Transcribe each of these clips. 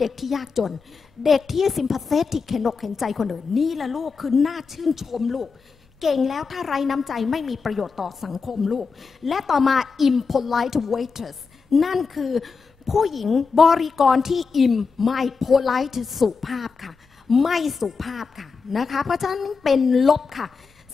เด็กที่ยากจน เด็กที่ sympathetic เห็นอกเห็นใจคนอื่นนี่แหละลูกคือน่าชื่นชมลูก เก่งแล้วถ้าไร้น้ำใจไม่มีประโยชน์ต่อสังคมลูก และต่อมา impolite waiters นั่นคือผู้หญิงบริกรที่ im ไม่ polite สุภาพค่ะ ไม่สุภาพค่ะนะคะ เพราะฉะนั้นเป็นลบค่ะ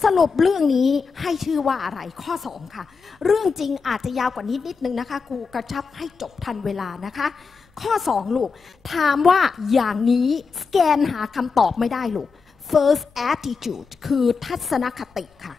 สรุปเรื่องนี้ให้ชื่อว่าอะไรข้อ 2 ค่ะ เรื่องจริงอาจจะยาวกว่านี้นิดนึงนะคะครูกระชับให้จบทันเวลานะคะ ข้อ 2 ลูก ถามว่าอย่างนี้สแกนหาคำตอบไม่ได้ลูก first attitude คือทัศนคติค่ะ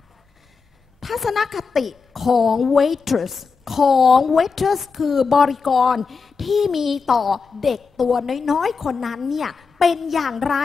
ทัศนคติของ waitress ของ waitress คือบริกรที่มีต่อเด็กตัวน้อยๆ คนนั้นเนี่ยเป็นอย่างไร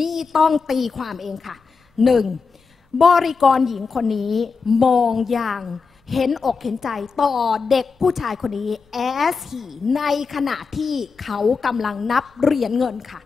นี่ต้องตีความเองค่ะ 1. บริกรหญิงคนนี้มองอย่าง เห็นอกเห็นใจต่อเด็กผู้ชายคนนี้ as he ในขณะที่เขากำลังนับเหรียญเงินค่ะ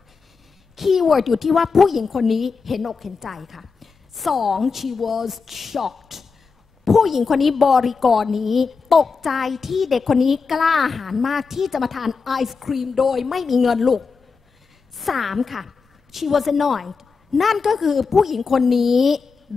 คีย์เวิร์ดอยู่ที่ว่าผู้หญิงคนนี้เห็นอกเห็นใจค่ะสอง she was shocked ผู้หญิงคนนี้บริกรนี้ตกใจที่เด็กคนนี้กล้าหาญมากที่จะมาทานไอศครีมโดยไม่มีเงินลูกสามค่ะ she was annoyed นั่นก็คือผู้หญิงคนนี้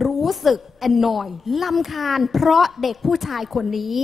รู้สึก annoyed ลำคาญเพราะเด็กผู้ชายคนนี้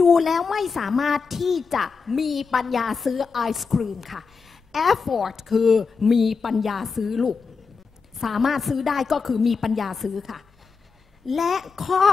ดูแล้วไม่สามารถที่จะมีปัญญาซื้อไอศครีมค่ะ effort คือมีปัญญาซื้อลูก สามารถซื้อได้ก็คือมีปัญญาซื้อค่ะ และข้อ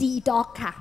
D dog ค่ะ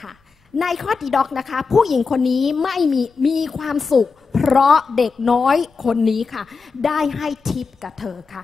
ค่ะ ในข้อ D dog นะคะ ผู้หญิงคนนี้ไม่มีมีความสุข เพราะเด็กน้อยคนนี้ค่ะ ได้ให้ทิปกับเธอค่ะ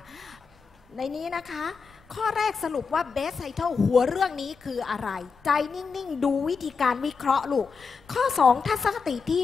ในนี้นะคะ ข้อแรกสรุปว่า best title หัวเรื่องนี้คืออะไร ใจนิ่ง ๆ ดูวิธีการวิเคราะห์ลูก ข้อ 2 ทัศนคติที่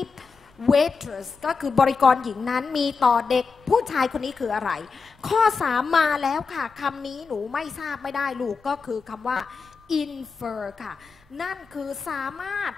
waitress ก็คือบริกรหญิงนั้นมีต่อเด็กผู้ชายคนนี้คืออะไร ข้อ 3 มาแล้วค่ะคำนี้หนูไม่ทราบไม่ได้ลูกก็คือคำว่า infer ค่ะ นั่นคือสามารถ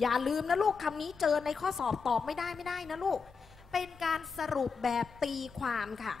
อย่าลืมนะลูกคำนี้เจอในข้อสอบตอบไม่ได้ไม่ได้นะลูก เป็นการสรุปแบบตีความค่ะ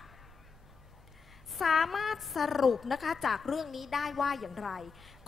สามารถสรุปนะคะจากเรื่องนี้ได้ว่าอย่างไร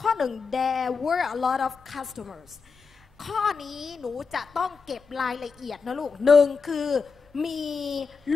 ข้อหนึ่ง there were a lot of customers ข้อนี้หนูจะต้องเก็บรายละเอียดนะลูกหนึ่งคือมี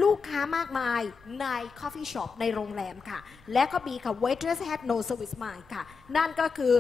ลูกค้ามากมายใน coffee shop ในโรงแรมค่ะ และก็มีค่ะ waitress had no service mind ค่ะ นั่นก็คือ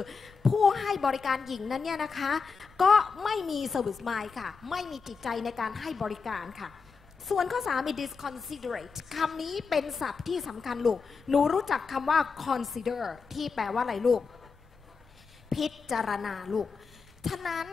ผู้ให้บริการหญิงนั้นเนี่ยนะคะ ก็ไม่มี service mind ค่ะ ไม่มีจิตใจในการให้บริการค่ะ ส่วนข้อ 3 it is considerate คำนี้เป็นศัพท์ที่สำคัญลูก หนูรู้จักคำว่า consider ที่แปลว่าอะไรลูก พิจารณาลูก ฉะนั้น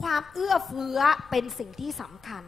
ความเอื้อเฟื้อเป็นสิ่งที่สำคัญ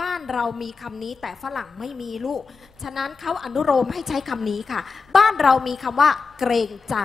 บ้านเรามีคำนี้แต่ฝรั่งไม่มีลูก ฉะนั้นเขาอนุโลมให้ใช้คำนี้ค่ะ บ้านเรามีคำว่า เกรงใจ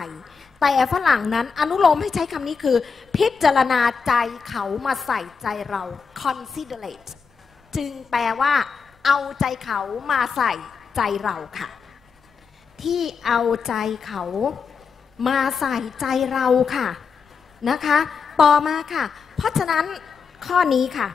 แต่ฝรั่งนั้นอนุโลมให้ใช้คำนี้คือ พิจารณาใจเขามาใส่ใจเรา considerate จึงแปลว่า เอาใจเขามาใส่ใจเราค่ะ ที่เอาใจเขามาใส่ใจเราค่ะนะคะ ต่อมาค่ะ เพราะฉะนั้นข้อนี้ค่ะ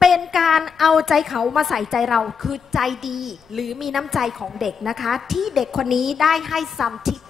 เป็นการเอาใจเขามาใส่ใจเราคือใจดี หรือมีน้ำใจของเด็กนะคะ ที่เด็กคนนี้ได้ให้ซัมทิป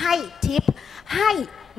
ให้ทิปให้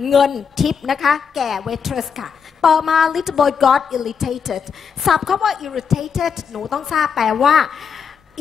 เงินทิปนะคะ แก่ waitress ค่ะ ต่อมา little boy got irritated ศัพท์คำว่า irritated หนูต้องทราบแปลว่า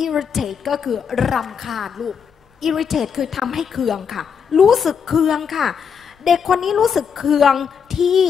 irritate ก็คือรำคาญลูก irritate คือทำให้เคืองค่ะ รู้สึกเคืองค่ะ เด็กคนนี้รู้สึกเคืองที่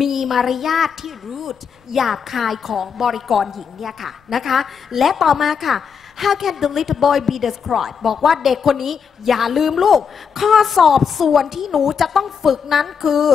มีมารยาทที่ rude หยาบคายของบริกรหญิงเนี่ยค่ะนะคะ และต่อมาค่ะ how can the little boy be described บอกว่าเด็กคนนี้อย่าลืมลูก ข้อสอบส่วนที่หนูจะต้องฝึกนั้นคือ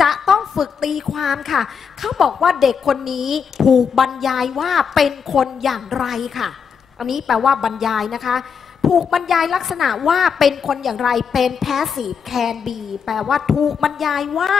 จะต้องฝึกตีความค่ะ เขาบอกว่าเด็กคนนี้ถูกบรรยายว่าเป็นคนอย่างไรค่ะ อันนี้แปลว่าบรรยายนะคะถูกบรรยายลักษณะว่าเป็นคนอย่างไรเป็น passive can be แปลว่าถูกบรรยายว่า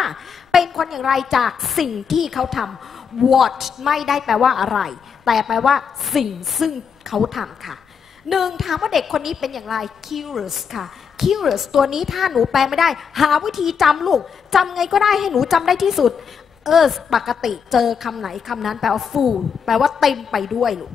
เป็นคนอย่างไรจากสิ่งที่เขาทำ what ไม่ได้แปลว่าอะไร แต่แปลว่าสิ่งซึ่งเขาทำค่ะ หนึ่งถามว่าเด็กคนนี้เป็นอย่างไร curious ค่ะ curious ตัวนี้ถ้าหนูแปลไม่ได้ หาวิธีจำลูกจำไงก็ได้ให้หนูจำได้ที่สุด เออปกติเจอคำไหนคำนั้นแปลว่า full แปลว่าเต็มไปด้วยลูก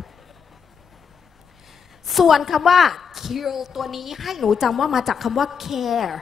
ส่วนคำว่า care ตัวนี้ให้หนูจำว่ามาจากคำว่า care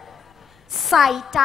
ใส่ใจ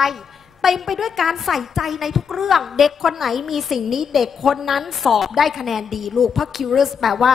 เต็มไปด้วยการใส่ใจในทุกเรื่อง เด็กคนไหนมีสิ่งนี้เด็กคนนั้นสอบได้คะแนนดีลูกเพราะ curious แปลว่า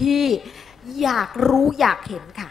ที่ อยากรู้อยากเห็นค่ะ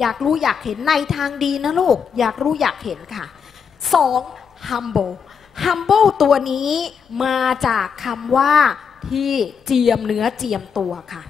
อยากรู้อยากเห็นในทางดีนะลูก อยากรู้อยากเห็นค่ะสอง humble humble ตัวนี้มาจากคำว่าที่เจียมเนื้อเจียมตัวค่ะ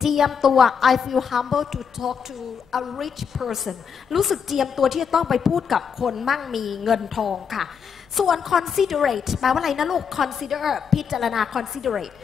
เจียมตัว I feel humble to talk to a rich person รู้สึกเจียมตัวที่จะต้องไปพูดกับคนมั่งมีเงินทองค่ะ ส่วน considerate แปลว่าอะไรนะลูก consider พิจารณา considerate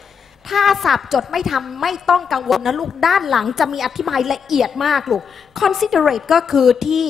ถ้าสับจดไม่ทำไม่ต้องกังวลนะลูกด้านหลังจะมีอธิบายละเอียดมากลูก considerate ก็คือที่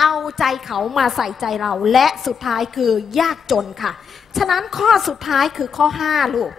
เอาใจเขามาใส่ใจเรา และสุดท้ายคือยากจนค่ะ ฉะนั้นข้อสุดท้ายคือข้อ 5 ลูก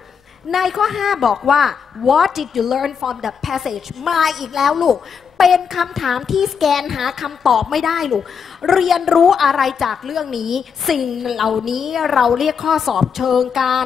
ในข้อ 5 บอกว่า what did you learn from the passage มาอีกแล้วลูก เป็นคำถามที่สแกนหาคำตอบไม่ได้ลูก เรียนรู้อะไรจากเรื่องนี้ สิ่งเหล่านี้เราเรียกข้อสอบเชิงการ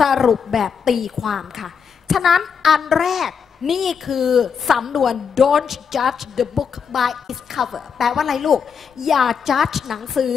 สรุปแบบตีความค่ะ ฉะนั้นอันแรกนี่คือสำนวน don't judge the book by its cover แปลว่าอะไรลูก อย่า judge หนังสือ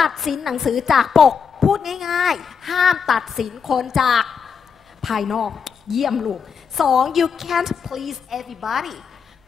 ตัดสินหนังสือจากปก พูดง่ายๆ ห้ามตัดสินคนจากภายนอก เยี่ยมลูกสอง you can't please everybody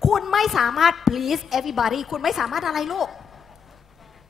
คุณไม่สามารถ please everybody คุณไม่สามารถอะไรลูก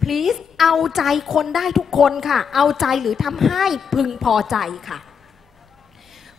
please เอาใจคนได้ทุกคนค่ะ เอาใจหรือทำให้พึงพอใจค่ะ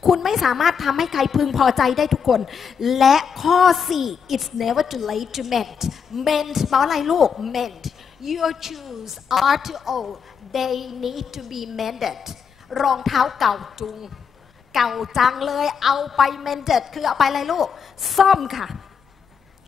คุณไม่สามารถทำให้ใครพึงพอใจได้ทุกคน และข้อ 4 it's never too late to mend mend แปลว่าอะไรลูก mend your shoes are too old they need to be mended รองเท้าเก่าจุง เก่าจังเลยเอาไป mended คือเอาไปอะไรลูก ซ่อมค่ะ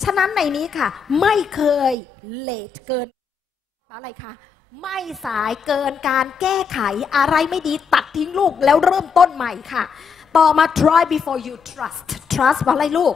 ฉะนั้นในนี้ค่ะ ไม่เคย late เกินอะไรคะไม่สายเกินการแก้ไขอะไรไม่ดีตัดทิ้งลูกแล้วเริ่มต้นใหม่ค่ะ ต่อมา try before you trust trust ว่าอะไรลูก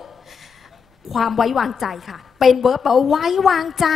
ความไว้วางใจค่ะ เป็นเวิร์บแปลว่าไว้วางใจ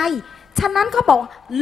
ฉะนั้นเขาบอก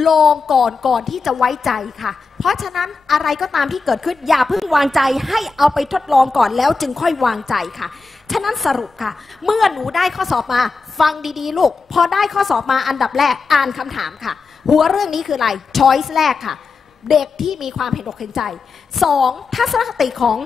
ลองก่อนก่อนที่จะไว้ใจค่ะ เพราะฉะนั้นอะไรก็ตามที่เกิดขึ้น อย่าเพิ่งวางใจให้เอาไปทดลองก่อนแล้วจึงค่อยวางใจค่ะ ฉะนั้นสรุปค่ะ เมื่อหนูได้ข้อสอบมา ฟังดีๆ ลูก พอได้ข้อสอบมาอันดับแรกอ่านคำถามค่ะ หัวเรื่องนี้คืออะไร choice แรกค่ะเด็กที่มีความเห็นอกเห็นใจ 2. ทัศนคติของ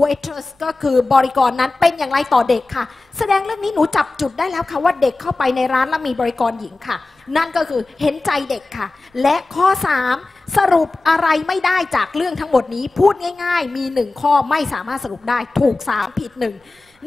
waitress ก็คือบริกรนั้นเป็นอย่างไรต่อเด็กค่ะ แสดงเรื่องนี้หนูจับจุดได้แล้วค่ะว่าเด็กเข้าไปในร้านแล้วมีบริกรหญิงค่ะ นั่นก็คือเห็นใจเด็กค่ะ และข้อ 3 สรุปอะไรไม่ได้จากเรื่องทั้งหมดนี้ พูดง่าย ๆ มีหนึ่งข้อไม่สามารถสรุปได้ถูก 3 ผิดห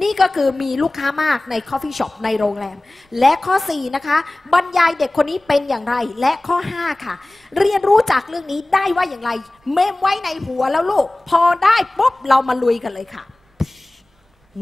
นี่ก็คือมีลูกค้ามากใน coffee shop ในโรงแรม และข้อ 4 นะคะ บรรยายเด็กคนนี้เป็นอย่างไร และข้อ 5 ค่ะ เรียนรู้จากเรื่องนี้ได้ว่าอย่างไร เมมไว้ในหัวแล้วลูก พอได้ปุ๊บเรามาลุยกันเลยค่ะ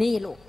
นี่ลูก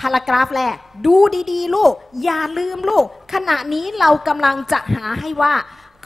พารากราฟแรก ดูดีๆ ลูก อย่าลืมลูก ขณะนี้เรากำลังจะหาให้ว่า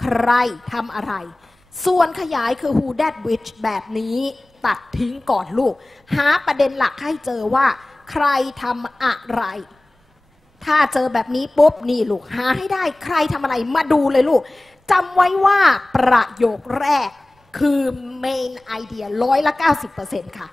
ใครทำอะไร ส่วนขยายคือ who that which แบบนี้ ตัดทิ้งก่อนลูก หาประเด็นหลักให้เจอว่า ใครทำอะไร ถ้าเจอแบบนี้ปุ๊บนี่ลูกหาให้ได้ใครทำอะไรมาดูเลยลูกจำไว้ว่าประโยคแรกคือ main idea ร้อยละ 90%ค่ะ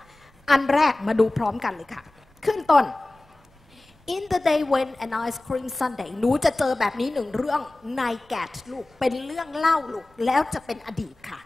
อันแรกมาดูพร้อมกันเลยค่ะ ขึ้นต้น In the day when an ice cream sundae หนูจะเจอแบบนี้หนึ่งเรื่องในแกดลูก เป็นเรื่องเล่าลูก แล้วจะเป็นอดีตค่ะ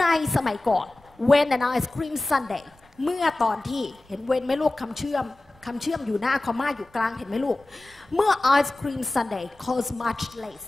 ในสมัยก่อน when an ice cream sundae เมื่อตอนที่เห็นเว้นไหมลูกคำเชื่อมคำเชื่อมอยู่หน้าคอมมาอยู่กลางเห็นไหมลูก เมื่อ ice cream sundae cost much less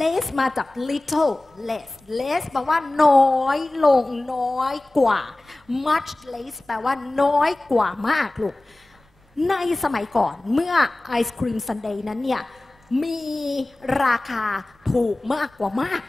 less มาจาก little less less แปลว่าน้อยลงน้อยกว่า much less แปลว่าน้อยกว่ามากลูก ในสมัยก่อนเมื่อไอศครีมซันเดย์นั้นเนี่ย มีราคาถูกมากกว่ามาก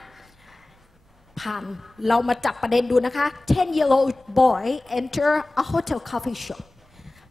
ผ่าน เรามาจับประเด็นดูนะคะ 10 year old boy enter a hotel coffee shop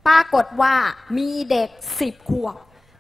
ปรากฏว่ามีเด็ก 10 ขวบ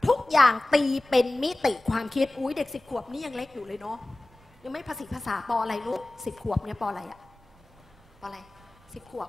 ทุกอย่างตีเป็นมิติความคิด อุ้ยเด็ก 10 ขวบนี่ยังเล็กอยู่เลยเนาะ ยังไม่ภาษีภาษาปออะไรลูก 10 ขวบเนี่ยปออะไรอะปออะไร 10 ขวบ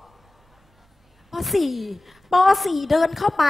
ป .4 ป .4 เดินเข้าไป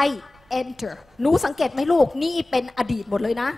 enter หนูสังเกตไหมลูก นี่เป็นอดีตหมดเลยนะ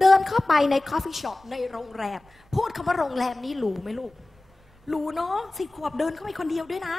เดินเข้าไปใน coffee shop ในโรงแรม พูดคำว่าโรงแรมนี่หรูไหมลูก หรูเนาะสิขวบเดินเข้าไปคนเดียวด้วยนะ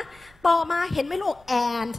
ต่อมาเห็นไหมลูก and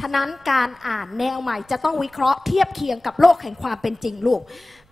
ฉะนั้นการอ่านแนวใหม่จะต้องวิเคราะห์เทียบเคียงกับโลกแห่งความเป็นจริงลูก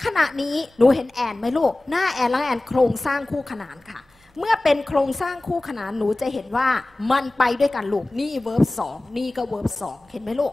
ขณะนี้หนูเห็นแอนไหมลูก หน้าแอนและแอนโครงสร้างคู่ขนานค่ะ เมื่อเป็นโครงสร้างคู่ขนานหนูจะเห็นว่ามันไปด้วยกันลูก นี่ verb สองนี่ก็ verb สองเห็นไหมลูก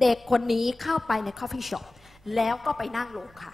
เด็กคนนี้เข้าไปใน coffee shop แล้วก็ไปนั่งลงค่ะ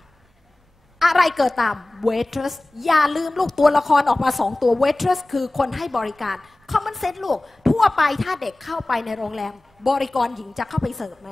อะไรเกิดตาม waitress อย่าลืมลูกตัวละครออกมาสองตัว waitress คือคนให้บริการ common sense ลูก ทั่วไปถ้าเด็กเข้าไปในโรงแรม บริกรหญิงจะเข้าไปเสิร์ฟไหม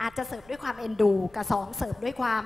อาจจะเสิร์ฟด้วยความเอ็นดู กับสองเสิร์ฟด้วยความ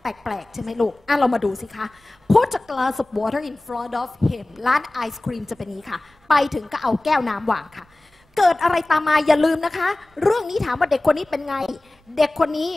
แปลกๆ ใช่ไหมลูก อะ เรามาดูสิคะ Put a glass of water in front of him ร้านไอศครีมจะเป็นนี้ค่ะ ไปถึงก็เอาแก้วน้ำวางค่ะ เกิดอะไรตามมาอย่าลืมนะคะ เรื่องนี้ถามว่าเด็กคนนี้เป็นไง เด็กคนนี้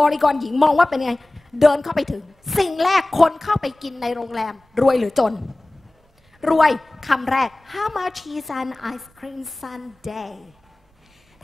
บริกรหญิงมองว่าเป็นไง เดินเข้าไปถึง สิ่งแรกคนเข้าไปกินในโรงแรม รวยหรือจน รวยคำแรก How much is an ice cream sundae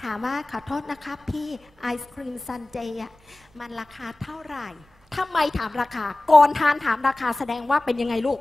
ถามว่าขอโทษนะคะพี่ไอศครีมซันเดย์อะมันราคาเท่าไหร่ทำไมถามราคา ก่อนทานถามราคาแสดงว่าเป็นยังไงลูก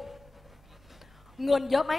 เงินเยอะไหม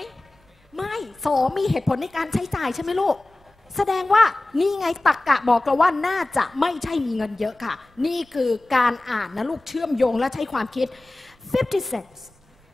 ไม่สอมีเหตุผลในการใช้จ่ายใช่ไหมลูก แสดงว่านี่ไงตักกะบอกเราว่าน่าจะไม่ใช่มีเงินเยอะค่ะ นี่คือการอ่านนะลูกเชื่อมโยงและใช้ความคิด 50 cents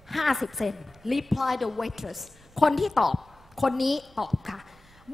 50 เซน reply the waitress คนที่ตอบ คนนี้ตอบค่ะ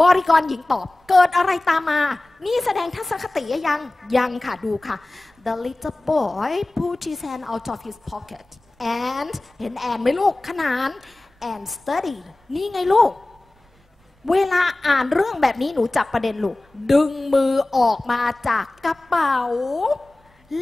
บริกรหญิงตอบ เกิดอะไรตามมา นี่แสดงทัศนคติยัง ยังค่ะ ดูค่ะ the little boy put his hand out of his pocket and เห็นแอนไหมลูก ขนาน and study นี่ไงลูก เวลาอ่านเรื่องแบบนี้หนูจับประเด็นลูก ดึงมือออกมาจากกระเป๋า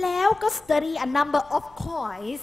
แล้วก็ study a number of coins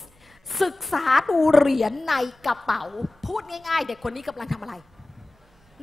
ศึกษาดูเหรียญในกระเป๋า พูดง่าย ๆ เด็กคนนี้กำลังทำอะไร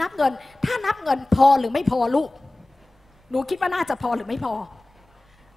นับเงิน ถ้านับเงินพอหรือไม่พอลูก หนูคิดว่าน่าจะพอหรือไม่พอ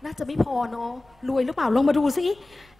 น่าจะไม่พอเนาะรวยหรือเปล่าลงมาดูสิ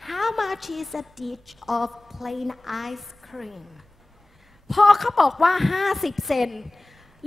How much is a dish of plain ice cream พอเขาบอกว่า 50 เซน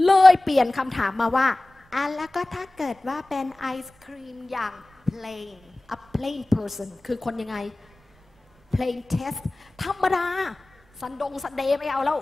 เลยเปลี่ยนคำถามมาว่าอะแล้วก็ถ้าเกิดว่าเป็นไอศครีมอย่าง plain a plain person คือคนยังไง plain test ธรรมดา สันดงสันเดไม่เอาแล้ว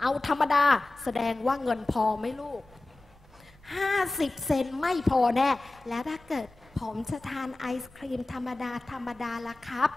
เอาธรรมดา แสดงว่าเงินพอไหมลูก 50 เซนไม่พอแน่ แล้วถ้าเกิดผมจะทานไอศครีมธรรมดา ธรรมดาละครับ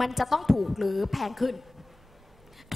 มันจะต้องถูกหรือแพงขึ้น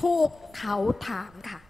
ถูกเขาถามค่ะ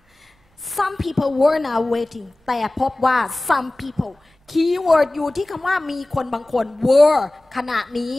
some people were now waiting แต่พบว่า some people keyword อยู่ที่คำว่ามีคนบางคน were ขณะนี้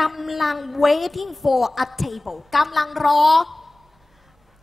กำลัง waiting for a table กำลังรอ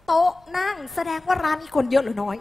โต๊ะนั่งแสดงว่าร้านนี้คนเยอะหรือน้อย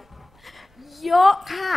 เยอะค่ะ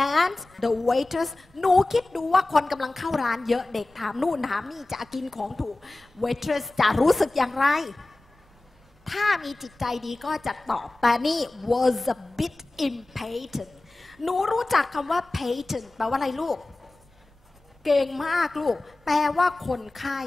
and the waiters หนูคิดดูว่าคนกำลังเข้าร้านเยอะเด็กถามนู่นถามนี่จะกินของถูก waitress จะรู้สึกอย่างไร ถ้ามีจิตใจดีก็จะตอบ แต่นี่ was a bit impatient หนูรู้จักคำว่า patient แปลว่าอะไรลูก เก่งมากลูก แปลว่าคนไข้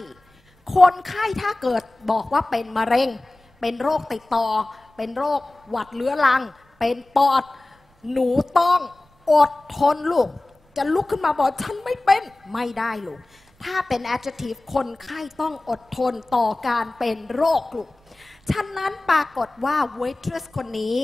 คนไข้ถ้าเกิดบอกว่าเป็นมะเร็ง เป็นโรคติดต่อ เป็นโรคหวัดเรื้อรัง เป็นปอด หนูต้องอดทนลูก จะลุกขึ้นมาบอกฉันไม่เป็น ไม่ได้ลูก ถ้าเป็น adjective คนไข้ต้องอดทนต่อการเป็นโรคลูก ฉะนั้นปรากฏว่า waitress คนนี้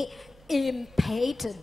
impatient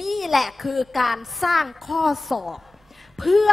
นี่แหละคือการสร้างข้อสอบ เพื่อ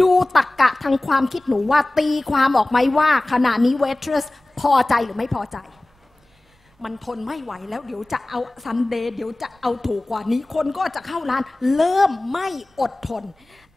ดูตรกกะทางความคิดหนูว่าตีความออกไหมว่าขณะนี้ waitress พอใจหรือไม่พอใจ มันทนไม่ไหวแล้วเดี๋ยวจะเอาซันเดย์เดี๋ยวจะเอาถูกกว่านี้คนก็จะเข้าร้าน เริ่มไม่อดทน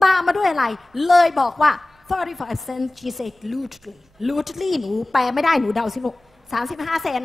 ตามมาด้วยอะไร เลยบอกว่า35 cents she said lutely lutely หนูแปลไม่ได้หนูเดาสิลูก 35 เซน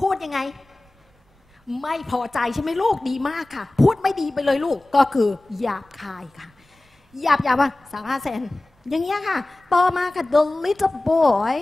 พูดยังไง ไม่พอใจใช่ไหมลูกดีมากค่ะ พูดไม่ดีไปเลยลูกก็คือหยาบคายค่ะหยาบหยาบว่าสามห้าเซนอย่างเงี้ยค่ะ ต่อมาค่ะ the little boy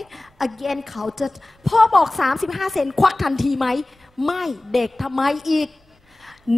again count พ่อบอก 35 เซนควักทันทีไหม ไม่เด็กทำไมอีก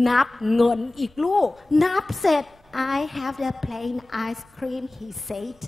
นับเงินอีกลูก นับเสร็จ I have the plain ice cream he said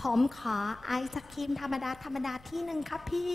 ผมขอไอศครีมธรรมดา ธรรมดาที่หนึ่งครับพี่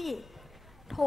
โถ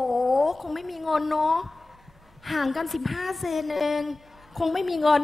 คงไม่มีเงินเนาะห่างกัน 15 เซนเอง คงไม่มีเงิน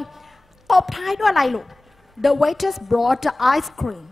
ตบท้ายด้วยอะไรลูก The waitress brought the ice cream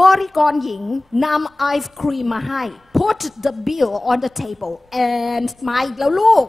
บริกรหญิงนำไอศครีมมาให้ put the bill on the table and มาอีกแล้วลูก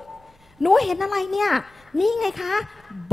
หนูเห็นอะไรเนี่ย นี่ไงคะ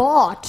bought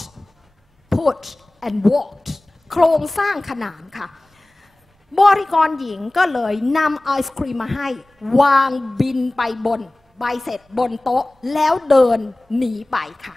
put and walked โครงสร้างขนานค่ะ บริกรหญิงก็เลยนำไอศครีมมาให้ วางบินไปบน ใบเสร็จบนโต๊ะ แล้วเดินหนีไปค่ะ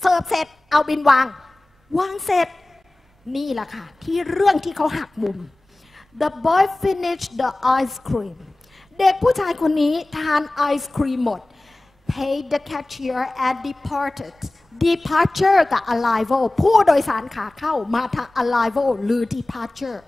เสิร์ฟเสร็จเอาบินวาง วางเสร็จ นี่แหละค่ะ ที่เรื่องที่เขาหักมุม The boy finished the ice cream เด็กผู้ชายคนนี้ทานไอศครีมหมด paid the cashier and departed departure กับ arrival ผู้โดยสารขาเข้ามาทาง arrival หรือ departure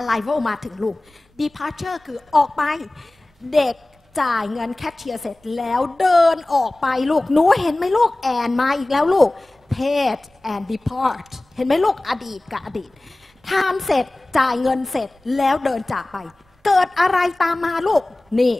arrival มาถึงลูก departure คือออกไปเด็กจ่ายเงินแคชเชียร์เสร็จแล้วเดินออกไปลูกหนูเห็นไหมลูกแอนมาอีกแล้วลูก paid and depart เห็นไหมลูกอดีตกับอดีตทานเสร็จจ่ายเงินเสร็จแล้วเดินจากไป เกิดอะไรตามมาลูก นี่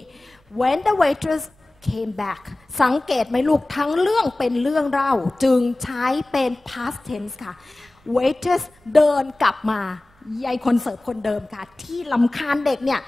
when the waitress came back สังเกตไหมลูกทั้งเรื่องเป็นเรื่องเล่า จึงใช้เป็น past tense ค่ะ waitress เดินกลับมา ยายคนเสิร์ฟคนเดิมค่ะ ที่ลำคาญเด็กเนี่ย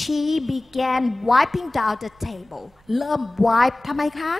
she began wiping down the table เริ่ม wipe ทำไมคะ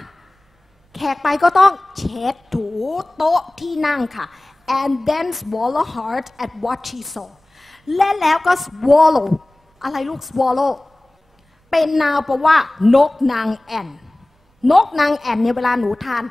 แขกไปก็ต้องเช็ดถูโต๊ะที่นั่งค่ะ and then swallow hard at what she saw และแล้วก็ swallow อะไรลูก swallow เป็นนาวแปลว่านกนางแอ่น นกนางแอ่นเนี่ยเวลาหนูทาน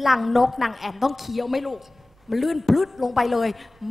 หลังนกนางแอ่นต้องเคี้ยวไหมลูก มันลื่นพลุดลงไปเลย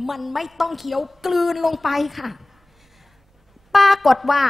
มันไม่ต้องเคี้ยวกลืนลงไปค่ะ ปรากฏว่า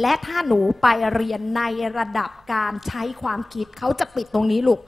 และถ้าหนูไปเรียนในระดับการใช้ความคิดเขาจะปิดตรงนี้ลูก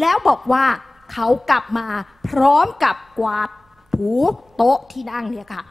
แล้วบอกว่าเขากลับมาพร้อมกับกวาดถูโต๊ะที่นั่งเนี่ยค่ะ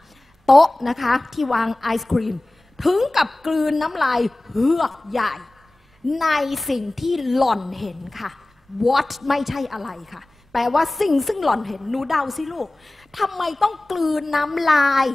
โต๊ะนะคะที่วางไอศครีม ถึงกับกลืนน้ำลายเฮือกใหญ่ ในสิ่งที่หล่อนเห็นค่ะ what ไม่ใช่อะไรค่ะ แปลว่าสิ่งซึ่งหล่อนเห็นหนูเดาสิลูกทำไมต้องกลืนน้ำลาย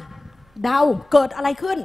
เดาเกิดอะไรขึ้น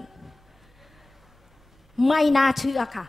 ไม่น่าเชื่อค่ะ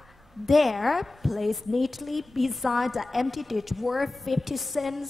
There, placed neatly beside the empty dish were 50 cents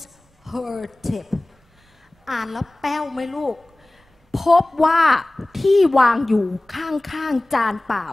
her tip อ่านแล้วแป้วไหมลูก พบว่าที่วางอยู่ข้างๆจานเปล่า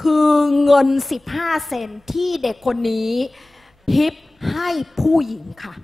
คือเงิน 15 เซนที่เด็กคนนี้ทิปให้ผู้หญิงค่ะ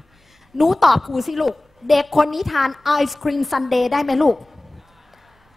หนูตอบครูสิลูก เด็กคนนี้ทานไอศครีมซันเดย์ได้ไหมลูก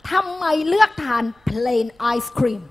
ทำไมเลือกทาน plain ice cream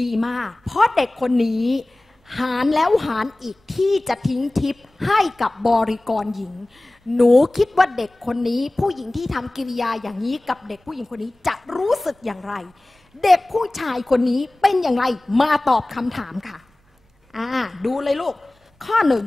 ดีมาก เพราะเด็กคนนี้หารแล้วหารอีกที่จะทิ้งทิปให้กับบริกรหญิง หนูคิดว่าเด็กคนนี้ ผู้หญิงที่ทำกิริยาอย่างนี้กับเด็กผู้หญิงคนนี้จะรู้สึกอย่างไร เด็กผู้ชายคนนี้เป็นอย่างไร มาตอบคำถามค่ะ อ่า ดูเลยลูก ข้อหนึ่ง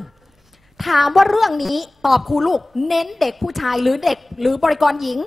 ถามว่าเรื่องนี้ตอบครูลูก เน้นเด็กผู้ชายหรือเด็กหรือบริกรหญิง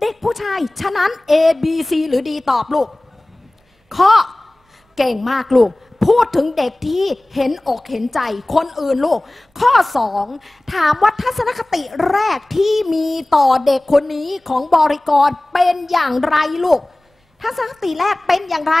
เด็กผู้ชาย ฉะนั้น A B C หรือ D ตอบลูก ข้อเก่งมากลูก พูดถึงเด็กที่เห็นอกเห็นใจคนอื่นลูก ข้อสองถามว่าทัศนคติแรกที่มีต่อเด็กคนนี้ของบริกรเป็นอย่างไรลูก ทัศนคติแรกเป็นอย่างไร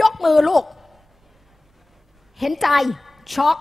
ยกมือลูก เห็นใจช็อก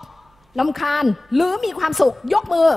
ลำคาญหรือมีความสุขยกมือ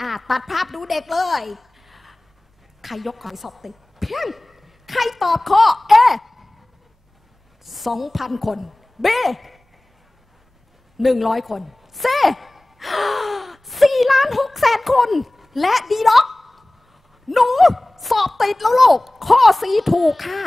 อ่าตัดภาพดูเด็กเลย ใครยกขอสอบติดเพียง ใครตอบข้อเอสองพันคนเบหนึ่งร้อยคนเซสี่ล้านหกแสนคน และดีด็อก หนูสอบติดแล้วลูก ข้อสีถูกค่ะ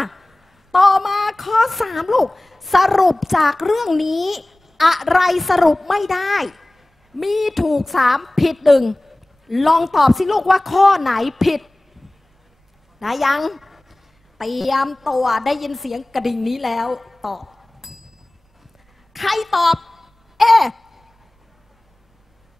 ต่อมาข้อสามลูก สรุปจากเรื่องนี้ อะไรสรุปไม่ได้ มีถูกสามผิดหนึ่งลองตอบสิลูกว่าข้อไหนผิด นะยังเตรียมตัวได้ยินเสียงกระดิ่งนี้แล้วตอบ ใครตอบ เอ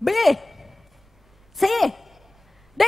B C D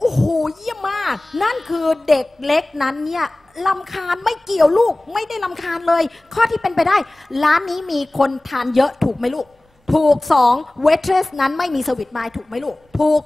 โอ้โหเยี่ยมมาก นั่นคือเด็กเล็กนั้นเนี่ยลำคาญไม่เกี่ยวลูก ไม่ได้ลำคาญเลย ข้อที่เป็นไปได้ ร้านนี้มีคนทานเยอะถูกไหมลูก ถูกสองเวทเทรสนั้นไม่มีสวิตไมล์ถูกไหมลูกถูก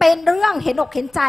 เป็นเรื่องเห็นอกเห็นใจ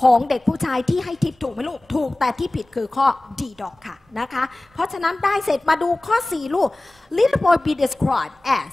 ของเด็กผู้ชายที่ให้ทิปถูกไหมลูกถูกแต่ที่ผิดคือข้อ D ดอกค่ะนะคะ เพราะฉะนั้นได้เสร็จมาดูข้อ 4 ลูก little boy be described as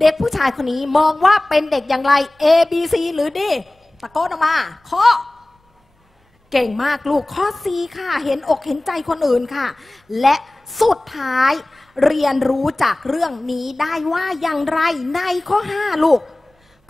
เด็กผู้ชายคนนี้มองว่าเป็นเด็กอย่างไร A B C หรือ D ตะโกนออกมาข้อเก่งมากลูกข้อ C ค่ะ เห็นอกเห็นใจคนอื่นค่ะ และสุดท้าย เรียนรู้จากเรื่องนี้ได้ว่าอย่างไรในข้อ 5 ลูก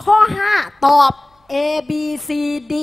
ข้อ 5 ตอบ A B C D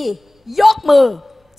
ยกมือ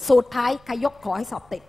สุดท้ายใครยกขอให้สอบติด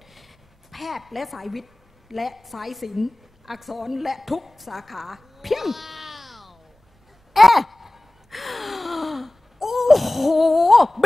แพทย์และสายวิทย์ และสายศิลป์อักษรและทุกสาขาเพียงเอโอ้โหเบ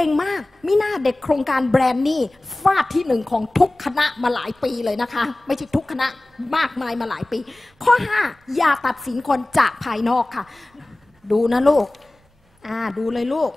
ก่งมากมิน่าเด็กโครงการแบรนด์นี่ฟาดที่หนึ่งของทุกคณะมาหลายปีเลยนะคะ ไม่ใช่ทุกคณะมากมายมาหลายปี ข้อ 5 อย่าตัดสินคนจากภายนอกค่ะ ดูนะลูกอ่าดูเลยลูก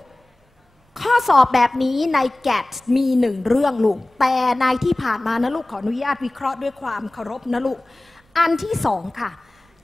ข้อสอบแบบนี้ในแกดมีหนึ่งเรื่องลูก แต่ในที่ผ่านมานะลูกขออนุญาตวิเคราะห์ด้วยความเคารพนะลูก อันที่สองค่ะ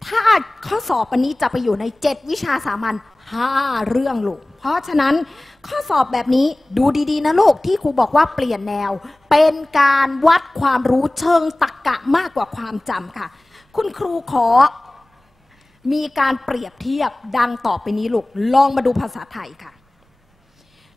ถ้าข้อสอบอันนี้จะไปอยู่ใน 7 วิชาสามัญ 5 เรื่องลูก เพราะฉะนั้นข้อสอบแบบนี้ดูดีๆนะลูกที่ครูบอกว่าเปลี่ยนแนว เป็นการวัดความรู้เชิงตรรกกะมากกว่าความจำค่ะ คุณครูขอมีการเปรียบเทียบดังต่อไปนี้ลูก ลองมาดูภาษาไทยค่ะ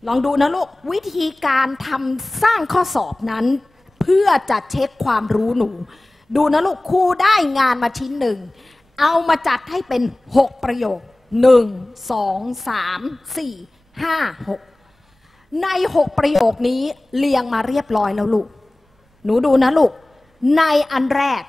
ลองดูนะลูก วิธีการทำสร้างข้อสอบนั้น เพื่อจะเช็คความรู้หนู ดูนะลูกครูได้งานมาชิ้นหนึ่ง เอามาจัดให้เป็น 6 ประโยค 1 2 3 4 5 6ใน6ประโยคนี้เรียงมาเรียบร้อยแล้วลูก หนูดูนะลูก ในอันแรก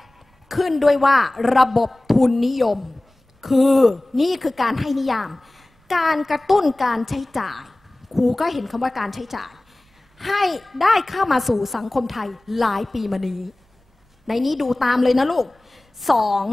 ขึ้นด้วยว่าระบบทุนนิยม คือนี่คือการให้นิยาม การกระตุ้นการใช้จ่ายครูก็เห็นคำว่าการใช้จ่าย ให้ได้เข้ามาสู่สังคมไทยหลายปีมานี้ ในนี้ดูตามเลยนะลูกสอง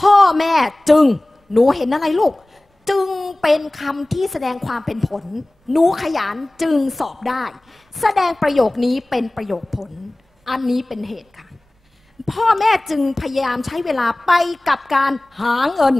พ่อแม่จึงหนูเห็นอะไรลูก จึงเป็นคำที่แสดงความเป็นผลหนูขยันจึงสอบได้ แสดงประโยคนี้เป็นประโยคผล อันนี้เป็นเหตุค่ะ พ่อแม่จึงพยายามใช้เวลาไปกับการหาเงิน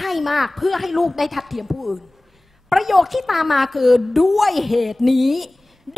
ให้มากเพื่อให้ลูกได้ทัดเทียมผู้อื่น ประโยคที่ตามมาคือด้วยเหตุนี้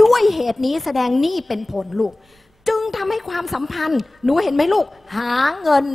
ด้วยเหตุนี้แสดงนี่เป็นผลลูก จึงทำให้ความสัมพันธ์ หนูเห็นไหมลูก หาเงิน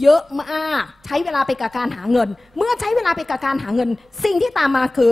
เยอะมากใช้เวลาไปกับการหาเงิน เมื่อใช้เวลาไปกับการหาเงิน สิ่งที่ตามมาคือ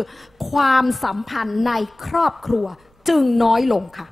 ความสัมพันธ์ในครอบครัวจึงน้อยลงค่ะ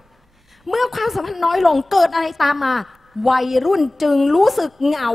เมื่อความสัมพันธ์น้อยลงเกิดอะไรตามมา วัยรุ่นจึงรู้สึกเหงา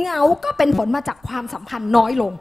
เหงาก็เป็นผลมาจากความสัมพันธ์น้อยลง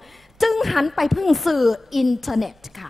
จึงหันไปพึ่งสื่ออินเทอร์เน็ตค่ะ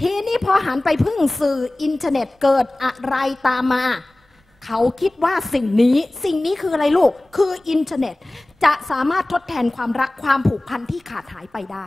ทีนี้พอหันไปพึ่งสื่ออินเทอร์เน็ตเกิดอะไรตามมาเขาคิดว่าสิ่งนี้สิ่งนี้คืออะไรลูก คืออินเทอร์เน็ต จะสามารถทดแทนความรักความผูกพันที่ขาดหายไปได้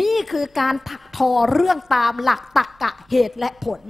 นี่คือการถักทอเรื่องตามหลักตรรกกะเหตุและผล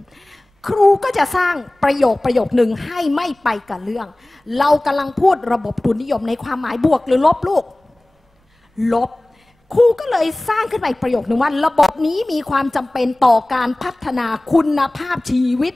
ครูก็จะสร้างประโยคประโยคหนึ่งให้ไม่ไปกับเรื่อง เรากำลังพูดระบบทุนนิยมในความหมายบวกหรือลบลูก ลบครูก็เลยสร้างขึ้นมาอีกประโยคหนึ่งว่า ระบบนี้มีความจำเป็นต่อการพัฒนาคุณภาพชีวิต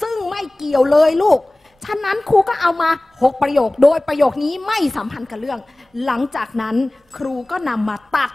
ซึ่งไม่เกี่ยวเลยลูก ฉะนั้นครูก็เอามา 6 ประโยค โดยประโยคนี้ไม่สัมพันธ์กับเรื่อง หลังจากนั้นครูก็นำมาตัด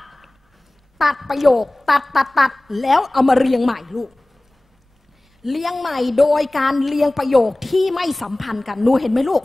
ตัดประโยค ตัดตัดตัดแล้วเอามาเรียงใหม่ลูก เรียงใหม่โดยการเรียงประโยคที่ไม่สัมพันธ์กันหนูเห็นไหมลูก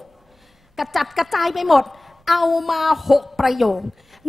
กระจัดกระจายไปหมด เอามาหกประโยค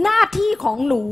หน้าที่ของหนู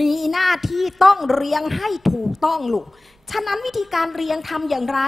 มีหน้าที่ต้องเรียงให้ถูกต้องลูก ฉะนั้นวิธีการเรียงทำอย่างไร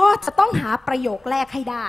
ก็จะต้องหาประโยคแรกให้ได้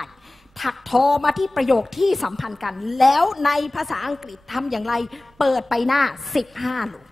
ถักทอมาที่ประโยคที่สัมพันธ์กัน แล้วในภาษาอังกฤษทำอย่างไร เปิดไปหน้า 15 ลูก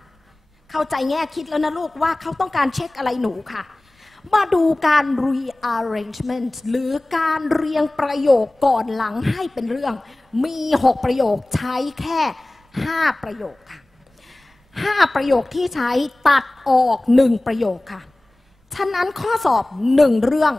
เข้าใจแง่คิดแล้วนะลูกว่าเขาต้องการเช็คอะไรหนูค่ะ มาดูการ rearrangement หรือการเรียงประโยคก่อนหลังให้เป็นเรื่อง มี 6 ประโยคใช้แค่ 5 ประโยคค่ะ 5 ประโยคที่ใช้ตัดออก 1 ประโยคค่ะ ฉะนั้นข้อสอบ 1 เรื่อง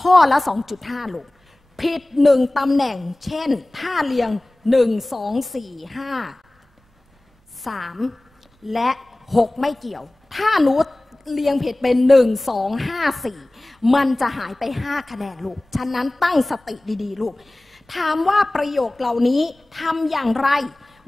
ข้อละ 2.5 ลูก ผิด1ตำแหน่ง เช่นถ้าเรียง1 2 4 5 3และ6ไม่เกี่ยว ถ้าหนูเรียงผิดเป็น1 2 5 4มันจะหายไป5คะแนนลูก ฉะนั้นตั้งสติดีๆ ลูก ถามว่าประโยคเหล่านี้ทำอย่างไร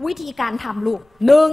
วิธีการทำลูกหนึ่ง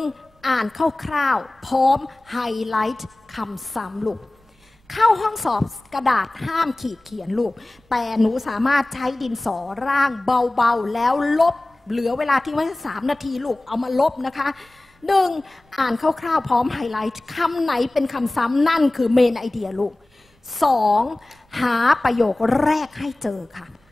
อ่านคร่าวๆพร้อมไฮไลท์คำซ้ำลูก เข้าห้องสอบกระดาษห้ามขีดเขียนลูก แต่หนูสามารถใช้ดินสอร่างเบาๆ แล้วลบ เหลือเวลาที่ไว้สามนาทีลูกเอามาลบนะคะหนึ่งอ่านคร่าวๆพร้อมไฮไลท์คำไหนเป็นคำซ้ำนั่นคือเมนไอเดียลูกสองหาประโยคแรกให้เจอค่ะ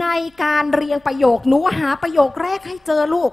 ในการเรียงประโยคหนูหาประโยคแรกให้เจอลูก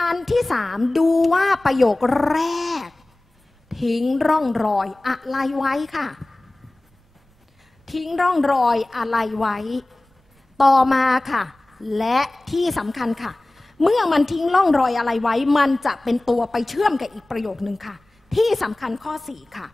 อันที่สามดูว่าประโยคแรก ทิ้งร่องรอยอะไรไว้ค่ะ ทิ้งร่องรอยอะไรไว้ ต่อมาค่ะ และที่สำคัญค่ะ เมื่อมันทิ้งร่องรอยอะไรไว้ มันจะเป็นตัวไปเชื่อมกับอีกประโยคนึงค่ะ ที่สำคัญข้อ4ค่ะ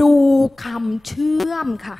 ดูคำเชื่อมค่ะ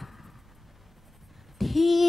ที่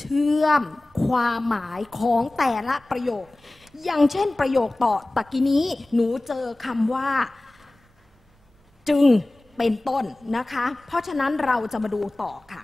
เชื่อมความหมายของแต่ละประโยค อย่างเช่นประโยคต่อตะกี้นี้ หนูเจอคำว่า จึงเป็นต้นนะคะ เพราะฉะนั้นเราจะมาดูต่อค่ะ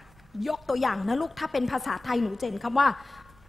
ยกตัวอย่างนะลูกถ้าเป็นภาษาไทยหนูเจนคำว่า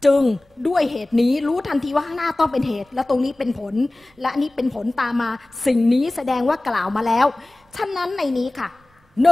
จึงด้วยเหตุนี้รู้ทันทีว่าข้างหน้าต้องเป็นเหตุ และตรงนี้เป็นผล และอันนี้เป็นผลตามมา สิ่งนี้แสดงว่ากล่าวมาแล้ว ฉะนั้นในนี้ค่ะ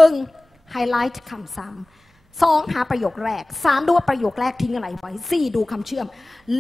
1. ไฮไลท์คำซ้ำสองหาประโยคแรกสามดูว่าประโยคแรกทิ้งอะไรไว้สี่ดูคำเชื่อม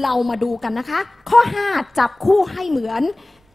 เรามาดูกันนะคะ ข้อ5จับคู่ให้เหมือน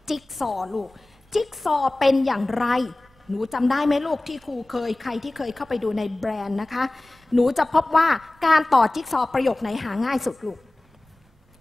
จิ๊กซอลูก จิ๊กซอเป็นอย่างไร หนูจำได้ไหมลูกที่ครูเคยใครที่เคยเข้าไปดูในแบรนด์นะคะ หนูจะพบว่าการต่อจิ๊กซอประโยคไหนหาง่ายสุดลูก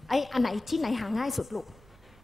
ไอ้อันไหนที่ไหนหาง่ายสุดลูก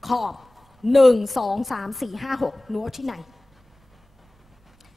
ขอบหนึ่งสองสามสี่ห้าหกหนูที่ไหน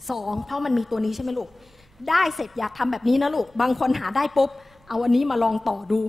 สองเพราะมันมีตัวนี้ใช่ไหมลูก ได้เสร็จอยากทำแบบนี้นะลูก บางคนหาได้ปุ๊บ เอาอันนี้มาลองต่อดู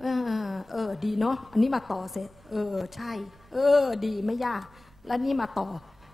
เออเออดีเนาะอันนี้มาต่อเสร็จ เออใช่ เออ ดีไม่ยาก แล้วนี่มาต่อ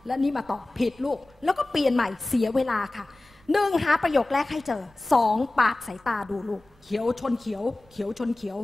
แล้วนี่มาต่อผิดลูก แล้วก็เปลี่ยนใหม่เสียเวลาค่ะหนึ่งหาประโยคแรกให้เจอสองปาดสายตาดูลูก เขียวชนเขียว เขียวชนเขียว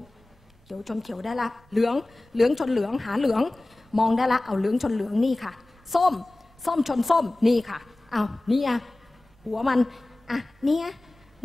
เขียวชนเขียวได้ละ เหลืองเหลืองชนเหลืองหาเหลือง มองได้ละเอาเหลืองชนเหลืองนี่ค่ะ ส้ม ส้มชนส้มนี่ค่ะเอานี่อะหัวมันอะเนี่ย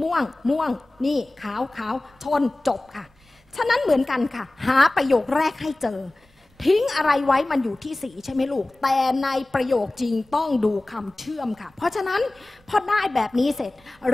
ม่วงม่วง นี่ขาวขาวชนจบค่ะ ฉะนั้นเหมือนกันค่ะ หาประโยคแรกให้เจอ ทิ้งอะไรไว้มันอยู่ที่สีใช่ไหมลูก แต่ในประโยคจริงต้องดูคำเชื่อมค่ะ เพราะฉะนั้นพอได้แบบนี้เสร็จ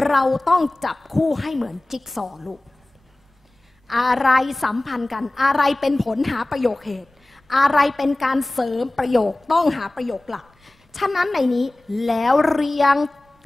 เราต้องจับคู่ให้เหมือนจิ๊กซอว์ลูก อะไรสัมพันธ์กัน อะไรเป็นผลหาประโยคเหตุ อะไรเป็นการเสริมประโยคต้องหาประโยคหลัก ฉะนั้นในนี้แล้วเรียง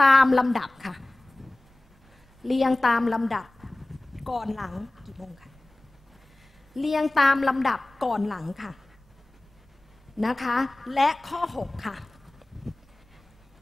ตามลำดับค่ะ เรียงตามลำดับก่อนหลังกี่โมงค่ะเรียงตามลำดับก่อนหลังค่ะ นะคะ และข้อ 6 ค่ะ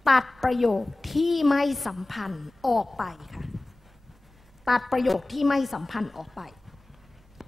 ตัดประโยคที่ไม่สัมพันธ์ออกไปค่ะ ตัดประโยคที่ไม่สัมพันธ์ออกไป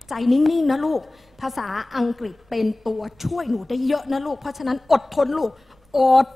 ใจนิ่งๆนะลูก ภาษาอังกฤษเป็นตัวช่วยหนูได้เยอะนะลูก เพราะฉะนั้นอดทนลูก อด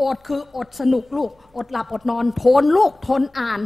อดคืออดสนุกลูก อดหลับอดนอน ทนลูก ทนอ่าน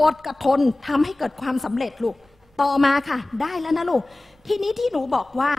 อดกับทนทำให้เกิดความสำเร็จลูก ต่อมาค่ะ ได้แล้วนะลูก ทีนี้ที่หนูบอกว่า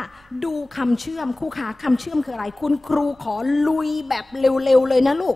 ดูคำเชื่อมคู่ขาคำเชื่อมคืออะไร คุณครูขอลุยแบบเร็วๆเลยนะลูก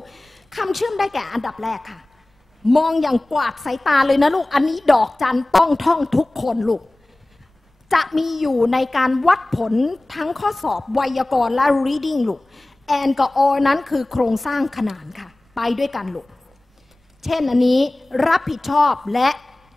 คำเชื่อมได้แก่อันดับแรกค่ะ มองอย่างกวาดสายตาเลยนะลูก อันนี้ดอกจันต้องท่องทุกคนลูก จะมีอยู่ในการวัดผลทั้งข้อสอบไวยากรณ์และ reading ลูก and กับ o นั้นคือโครงสร้างขนานค่ะ ไปด้วยกันลูก เช่นอันนี้รับผิดชอบและ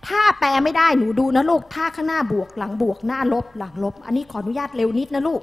ถ้าแปลไม่ได้หนูดูนะลูก ถ้าข้างหน้าบวกหลังบวกหน้าลบหลังลบ อันนี้ขออนุญาตเร็วนิดนะลูก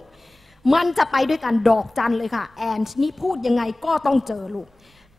มันจะไปด้วยกันดอกจันเลยค่ะ and นี่พูดยังไงก็ต้องเจอลูก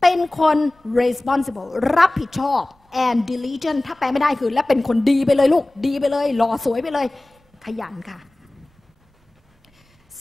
เป็นคน responsible รับผิดชอบ and diligent ถ้าแปลไม่ได้คือ และเป็นคนดีไปเลยลูก ดีไปเลยหล่อสวยไปเลย ขยันค่ะ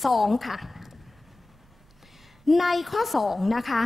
สองค่ะ ในข้อสองนะคะ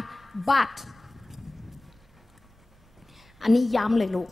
but อันนี้ย้ำเลยลูก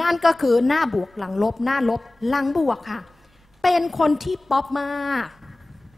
นั่นก็คือหน้าบวกหลังลบ หน้าลบหลังบวกค่ะ เป็นคนที่ป๊อปมาก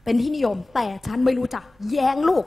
เป็นที่นิยม แต่ฉันไม่รู้จัก แย้งลูก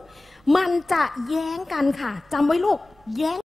มันจะแย้งกันค่ะจำไว้ลูก แย้ง